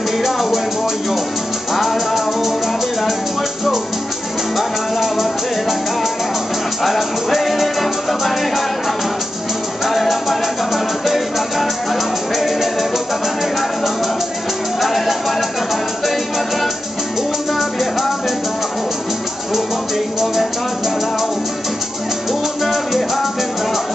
mirado el moño, a la hora del almuerzo van a lavarse la cara. A las mujeres les gusta manejar mamá. Dale la palanca para adelante y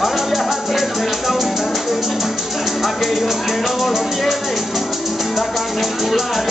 para viajar presenta un carnet. Aquellos que no lo tienen sacan un cular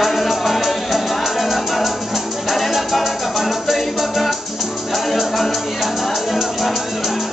Dale la palanca, dale la palanca. Dale la palanca para adelante y para atrás. Dale la palanca, dale la.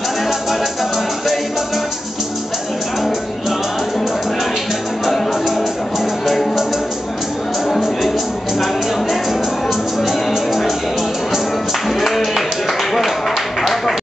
Dale la palanca para adelante y para atrás.